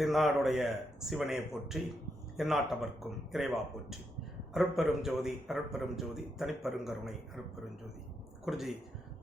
தென்னாடுடைய சிவனே போற்றி எந்நாட்டவர்க்கும் இறைவா போற்றி. அருட்பெரும் ஜோதி அருட்பெரும் ஜோதி தனிப்பெருங்கருணை அருட்பெரும் ஜோதி. குருஜி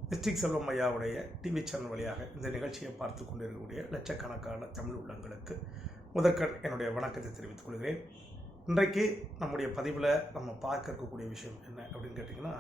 மிஸ்டிக் செல்வம் ஐயாவுடைய டிவி சேனல் வழியாக இந்த நிகழ்ச்சியை பார்த்து கொண்டிருக்கக்கூடிய லட்சக்கணக்கான தமிழ் உள்ளங்களுக்கு முதற்கண் என்னுடைய வணக்கத்தை தெரிவித்துக் கொள்கிறேன். இன்றைக்கு நம்முடைய பதிவில் நம்ம பார்க்க இருக்கக்கூடிய விஷயம் என்ன அப்படின்னு கேட்டிங்கன்னா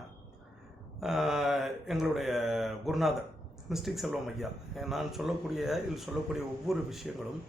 எங்களுடைய குருநாதர் மிஸ்டிக் செல்வம் ஐயா. நான் சொல்லக்கூடிய இதில் சொல்லக்கூடிய ஒவ்வொரு விஷயங்களும்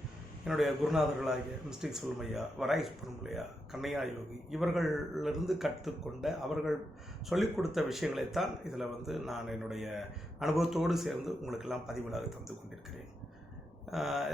என்னுடைய குருநாதர்களாகிய மிஸ்டிக் செல்வம் வராய் சுப்பிரமணியா கண்ணையா யோகி இவர்களிலிருந்து கற்றுக்கொண்ட அவர்கள் சொல்லிக் கொடுத்த விஷயங்களைத்தான் இதில் வந்து நான் என்னுடைய அனுபவத்தோடு சேர்ந்து உங்களுக்கெல்லாம் பதிவுகளாக தந்து கொண்டிருக்கிறேன்.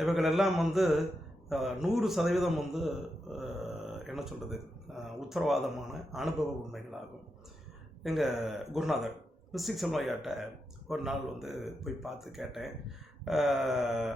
இவர்களெல்லாம் வந்து நூறு சதவீதம் வந்து என்ன சொல்கிறது உத்தரவாதமான அனுபவ உண்மைகளாகும். எங்கள் குருநாதர் மிஸ்டிக் செல்வம் ஒரு நாள் வந்து போய் பார்த்து கேட்டேன்.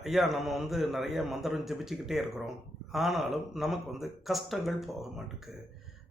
ஐயா நம்ம வந்து நிறைய மந்திரம் ஜெபிச்சுக்கிட்டே இருக்கிறோம். ஆனாலும் நமக்கு வந்து கஷ்டங்கள் போக மாட்டுக்கு.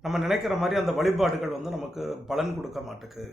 நம்ம நினைக்கிற மாதிரி அந்த வழிபாடுகள் வந்து நமக்கு பலன் கொடுக்க மாட்டுக்கு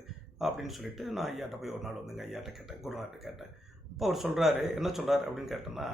அப்படின்னு சொல்லிட்டு நான் ஐயாட்ட போய் ஒரு நாள் வந்துங்க ஐயாட்ட கேட்டேன் குருநாட்ட கேட்டேன். அப்போ அவர் சொல்கிறாரு என்ன சொல்கிறார் அப்படின்னு கேட்டேன்னா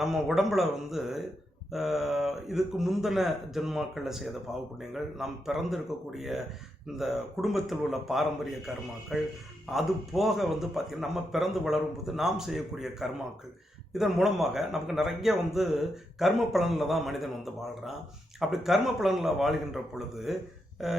நம்ம உடம்புல வந்து இதுக்கு முந்தின ஜென்மாக்களில் செய்த பாவ புண்ணியங்கள் நாம் பிறந்திருக்கக்கூடிய இந்த குடும்பத்தில் உள்ள பாரம்பரிய கர்மாக்கள் அது போக வந்து பார்த்திங்கன்னா நம்ம பிறந்து வளரும்போது நாம் செய்யக்கூடிய கர்மாக்கள். இதன் மூலமாக நமக்கு நிறைய வந்து கர்ம பலனில் தான் மனிதன் வந்து வாழ்கிறான் அப்படி கர்ம பலனில் வாழ்கின்ற பொழுது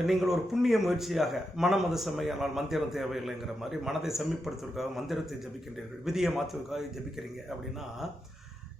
நீங்கள் ஒரு புண்ணிய முயற்சியாக மனமது செம்மையானால் மந்திரம் தேவையில்லைங்கிற மாதிரி மனதை செம்மிப்படுத்துவதற்காக மந்திரத்தை ஜபிக்கின்றீர்கள் விதியை மாற்றுவதற்காக ஜபிக்கிறீங்க அப்படின்னா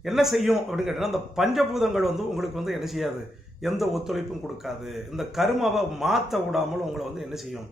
என்ன செய்யும் அப்படின்னு கேட்டீங்கன்னா அந்த பஞ்சபூதங்கள் வந்து உங்களுக்கு வந்து என்ன செய்யாது? எந்த ஒத்துழைப்பும் கொடுக்காது. இந்த கருமாவை மாற்ற விடாமல் உங்களை வந்து என்ன செய்யும்?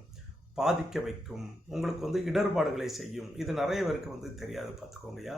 பாதிக்க வைக்கும். உங்களுக்கு வந்து இடர்பாடுகளை செய்யும். இது நிறைய பேருக்கு வந்து தெரியாது பார்த்துக்கோங்கய்யா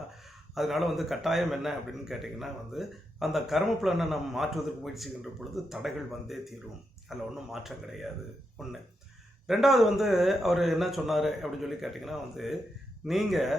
அதனால வந்து கட்டாயம் என்ன அப்படின்னு கேட்டிங்கன்னா வந்து அந்த கர்ம பலனை நம்ம மாற்றுவதற்கு முயற்சிக்கின்ற பொழுது தடைகள் வந்தே தீரும். அதில் ஒன்றும் மாற்றம் கிடையாது. ஒன்று ரெண்டாவது வந்து அவர் என்ன சொன்னார் அப்படின்னு சொல்லி கேட்டிங்கன்னா வந்து நீங்கள்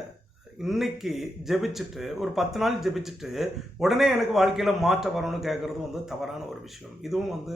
இன்னைக்கு ஜெபிச்சுட்டு ஒரு பத்து நாள் ஜெபிச்சுட்டு உடனே எனக்கு வாழ்க்கையில் மாற்றம் வரணும்னு கேட்குறது வந்து தவறான ஒரு விஷயம். இதுவும் வந்து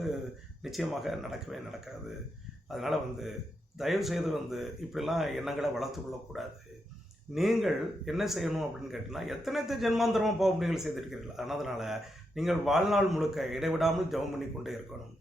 நிச்சயமாக நடக்கவே நடக்காது. அதனால் வந்து தயவு செய்து வந்து இப்படிலாம் எண்ணங்களை வளர்த்து கொள்ளக்கூடாது. நீங்கள் என்ன செய்யணும் அப்படின்னு கேட்டிங்கன்னா எத்தனை ஜென்மாந்திரமாக பாவ நீங்கள் செய்திருக்கிறீர்கள். அதனால் நீங்கள் வாழ்நாள் முழுக்க இடைவிடாமல் ஜெபம் பண்ணி கொண்டே இருக்கணும்.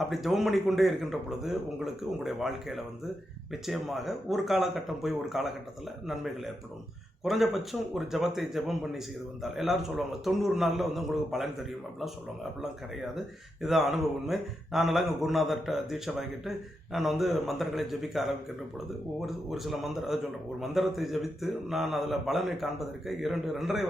அப்படி ஜெபம் பண்ணி கொண்டே இருக்கின்ற பொழுது உங்களுக்கு உங்களுடைய வாழ்க்கையில் வந்து நிச்சயமாக ஒரு காலகட்டம் போய் ஒரு காலகட்டத்தில் நன்மைகள் ஏற்படும். குறைஞ்சபட்சம் ஒரு ஜெபத்தை ஜெபம் பண்ணி செய்து வந்தால். எல்லாரும் சொல்லுவாங்க தொண்ணூறு நாளில் வந்து உங்களுக்கு பலன் தெரியும் அப்படிலாம் சொல்லுவாங்க. அப்படிலாம் கிடையாது. இதுதான் அனுபவ உண்மை. நானெல்லாம் இங்கே குருநாதர்கிட்ட தீட்சை வாங்கிட்டு நான் வந்து மந்திரங்களை ஜெபிக்க ஆரம்பிக்கின்ற பொழுது ஒவ்வொரு ஒரு சில மந்திரம் அதை சொல்கிறேன் ஒரு மந்திரத்தை ஜெபித்து நான் அதில் பலனை காண்பதற்கு இரண்டு ரெண்டரை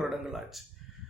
வருடங்கள் ஆச்சு.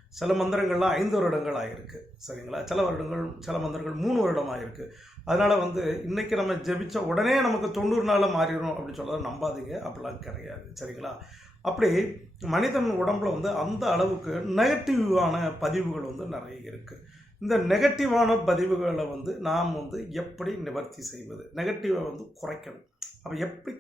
சில மந்திரங்கள்லாம் ஐந்து வருடங்கள் ஆகிருக்கு சரிங்களா? சில வருடங்கள் சில மந்திரங்கள் மூணு வருடம் ஆகிருக்கு அதனால் வந்து இன்றைக்கி நம்ம ஜெபித்த உடனே நமக்கு தொண்ணூறு நாளில் மாறிடும் அப்படின்னு சொல்கிறத நம்பாதீங்க. அப்படிலாம் கிடையாது. சரிங்களா? அப்படி மனிதன் உடம்புல வந்து அந்த அளவுக்கு நெகட்டிவான பதிவுகள் வந்து நிறைய இருக்குது இந்த நெகட்டிவான பதிவுகளை வந்து நாம் வந்து எப்படி நிவர்த்தி செய்வது? நெகட்டிவை வந்து குறைக்கணும். அப்போ எப்படி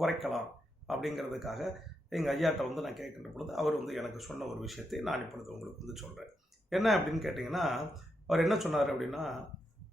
குறைக்கலாம்? அப்படிங்கிறதுக்காக எங்கள் ஐயாட்ட வந்து நான் கேட்கின்ற பொழுது அவர் வந்து எனக்கு சொன்ன ஒரு விஷயத்தை நான் இப்பொழுது உங்களுக்கு வந்து சொல்கிறேன் என்ன அப்படின்னு கேட்டிங்கன்னா அவர் என்ன சொன்னார் அப்படின்னா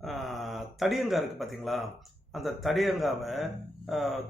தடியங்கா தடியங்காய் இருக்குது பார்த்தீங்களா அந்த தடியங்காவை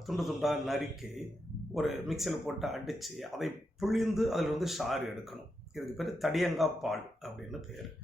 துண்டு துண்டாக நறுக்கி ஒரு மிக்சியில் போட்டு அடித்து அதை புழிந்து அதில் சாறு எடுக்கணும். இதுக்கு பேர் தடியங்காய் பால் அப்படின்னு பேர்.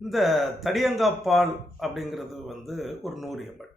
இந்த தடியங்காய் பால் அப்படிங்கிறது வந்து ஒரு நூறு எம்எல்.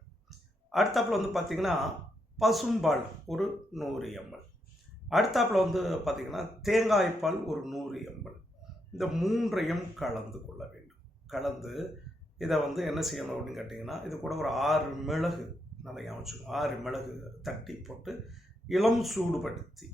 அடுத்தாப்பில் வந்து பார்த்திங்கன்னா பசும்பால் ஒரு நூறு எம்எல். அடுத்தாப்பில் வந்து பார்த்திங்கன்னா தேங்காய் பால் ஒரு நூறு எம்எல். இந்த மூன்றையும் கலந்து கொள்ள வேண்டும். கலந்து இதை வந்து என்ன செய்யணும் அப்படின்னு கேட்டிங்கன்னா இது கூட ஒரு ஆறு மிளகு நல்லா ஞாபகம் ஆறு மிளகு தட்டி போட்டு இளம் சூடுபடுத்தி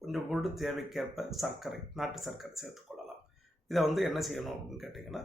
கொஞ்சம் போட்டு தேவைக்கேற்ப சர்க்கரை நாட்டு சர்க்கரை சேர்த்துக்கொள்ளலாம் இதை வந்து என்ன செய்யணும் அப்படின்னு கேட்டிங்கன்னா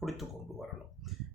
பிடித்து கொண்டு வரணும்.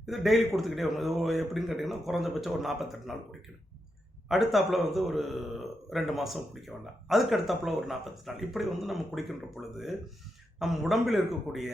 இது டெய்லி கொடுத்துக்கிட்டே வரணும். இது எப்படின்னு கேட்டிங்கன்னா குறைஞ்சபட்சம் ஒரு நாற்பத்தெட்டு நாள் குடிக்கணும். அடுத்தாப்புல வந்து ஒரு ரெண்டு மாதம் குடிக்க வேண்டாம். அதுக்கு அடுத்தாப்புல ஒரு நாற்பத்தி நாள் இப்படி வந்து நம்ம குடிக்கின்ற பொழுது நம் உடம்பில் இருக்கக்கூடிய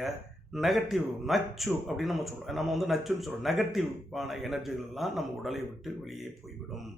நெகட்டிவ் நச்சு அப்படின்னு நம்ம சொல்கிறோம் நம்ம வந்து நச்சுன்னு சொல்கிறோம் நெகட்டிவான எனர்ஜிகள்லாம் நம்ம உடலை விட்டு வெளியே போய்விடும்.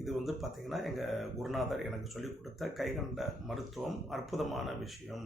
இது வந்து பார்த்திங்கன்னா எங்கள் குருநாதர் எனக்கு சொல்லிக் கொடுத்த கைகண்ட மருத்துவம் அற்புதமான விஷயம்.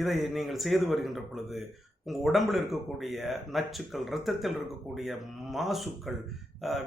இதை நீங்கள் செய்து வருகின்ற பொழுது உங்கள் உடம்பில் இருக்கக்கூடிய நச்சுக்கள் இரத்தத்தில் இருக்கக்கூடிய மாசுக்கள்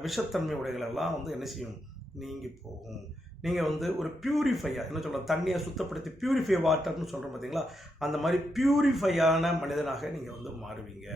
விஷத்தன்மை உடைகளெல்லாம் வந்து என்ன செய்யும்? நீங்கி போகும். நீங்கள் வந்து ஒரு பியூரிஃபையாக என்ன சொல்கிறோம் தண்ணியை சுத்தப்படுத்தி பியூரிஃபை வாட்டர்னு சொல்கிறோம் பார்த்தீங்களா அந்த மாதிரி பியூரிஃபையான மனிதனாக நீங்கள் வந்து மாறுவீங்க.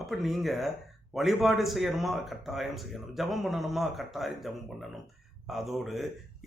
அப்போ நீங்கள் வழிபாடு செய்யணுமா? கட்டாயம் செய்யணும். ஜெபம் பண்ணணுமா? கட்டாயம் ஜெபம் பண்ணணும். அதோடு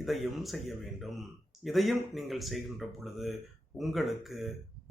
இதையும் செய்ய வேண்டும். இதையும் நீங்கள் செய்கின்ற பொழுது உங்களுக்கு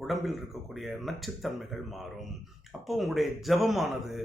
உடம்பில் இருக்கக்கூடிய நச்சுத்தன்மைகள் மாறும். அப்போ உங்களுடைய ஜெபமானது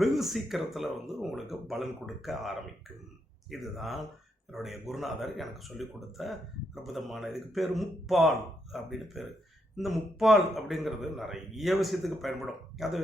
வெகு சீக்கிரத்தில் வந்து உங்களுக்கு பலன் கொடுக்க ஆரம்பிக்கும். இதுதான் என்னுடைய குருநாதர் எனக்கு சொல்லிக் கொடுத்த அற்புதமான இதுக்கு பேர் முப்பால் அப்படின்னு பேர். இந்த முப்பால் அப்படிங்கிறது நிறைய விஷயத்துக்கு பயன்படும். அது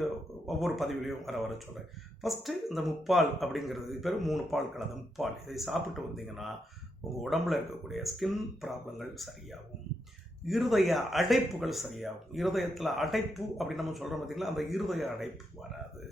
ஒவ்வொரு பதிவிலையும் வர வர சொல்கிறேன் ஃபஸ்ட்டு இந்த முப்பால் அப்படிங்கிறது பேர் மூணு பால் கலந்த முப்பால். இதை சாப்பிட்டு வந்தீங்கன்னா உங்கள் உடம்புல இருக்கக்கூடிய ஸ்கின் ப்ராப்ளங்கள் சரியாகும். இருதய அடைப்புகள் சரியாகும். இருதயத்தில் அடைப்பு அப்படின்னு நம்ம சொல்கிறோம் பார்த்திங்களா அந்த இருதய அடைப்பு வராது.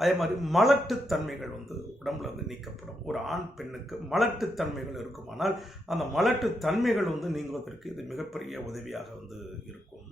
அதே மாதிரி மலட்டுத்தன்மைகள் வந்து உடம்புல வந்து நீக்கப்படும். ஒரு ஆண் பெண்ணுக்கு மலட்டுத்தன்மைகள் இருக்குமானால் அந்த மலட்டுத்தன்மைகள் வந்து நீங்குவதற்கு இது மிகப்பெரிய உதவியாக வந்து இருக்கும்.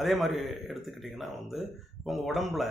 அதே மாதிரி எடுத்துக்கிட்டிங்கன்னா வந்து உங்கள் உடம்புல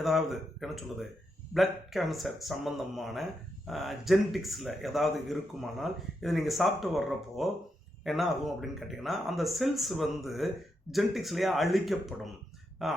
ஏதாவது என்ன சொல்கிறது பிளட் கேன்சர் சம்பந்தமான ஜெனட்டிக்ஸில் ஏதாவது இருக்குமானால் இதை நீங்கள் சாப்பிட்டு வர்றப்போ என்ன ஆகும் அப்படின்னு கேட்டிங்கன்னா அந்த செல்ஸ் வந்து ஜெனட்டிக்ஸ்லேயே அழிக்கப்படும்.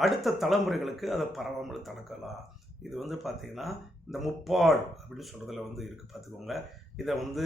அடுத்த தலைமுறைகளுக்கு அதை பரவாமல் தடுக்கலாம். இது வந்து பார்த்தீங்கன்னா இந்த முப்பால் அப்படின்னு சொல்கிறதுல வந்து இருக்குது பார்த்துக்கோங்க. இதை வந்து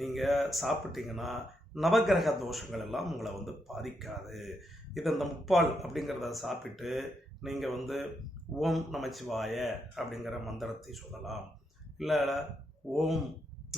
நீங்கள் சாப்பிட்டீங்கன்னா நவக்கிரக தோஷங்கள் எல்லாம் உங்களை வந்து பாதிக்காது. இது இந்த முப்பால் அப்படிங்கிறத சாப்பிட்டு நீங்கள் வந்து ஓம் நமச்சிவாய அப்படிங்கிற மந்திரத்தை சொல்லலாம். இல்லை ஓம்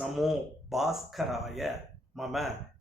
நமோ பாஸ்கராய மம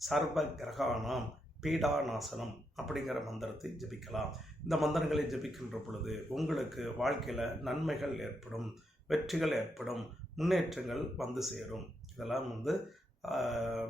சர்வ கிரகானாம் பீடாநாசனம் அப்படிங்கிற மந்திரத்தை ஜெபிக்கலாம். இந்த மந்திரங்களை ஜெபிக்கின்ற பொழுது உங்களுக்கு வாழ்க்கையில் நன்மைகள் ஏற்படும் வெற்றிகள் ஏற்படும் முன்னேற்றங்கள் வந்து சேரும். இதெல்லாம் வந்து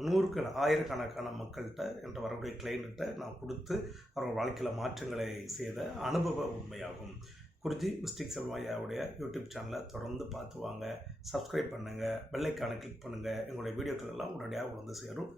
நூறுக்கு ஆயிரக்கணக்கான மக்கள்கிட்ட என்ற வரக்கூடிய கிளைண்ட்ட நான் கொடுத்து அவர்கள் வாழ்க்கையில் மாற்றங்களை செய்த அனுபவ உண்மையாகும். குருஜி மிஸ்டிக் செல்வாயாவுடைய யூடியூப் சேனலை தொடர்ந்து பார்த்து வாங்க சப்ஸ்கிரைப் பண்ணுங்கள் பெல்லைக்கான கிளிக் பண்ணுங்கள் எங்களுடைய வீடியோக்கள் எல்லாம் உடனடியாக வந்து சேரும்.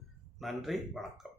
நன்றி வணக்கம்.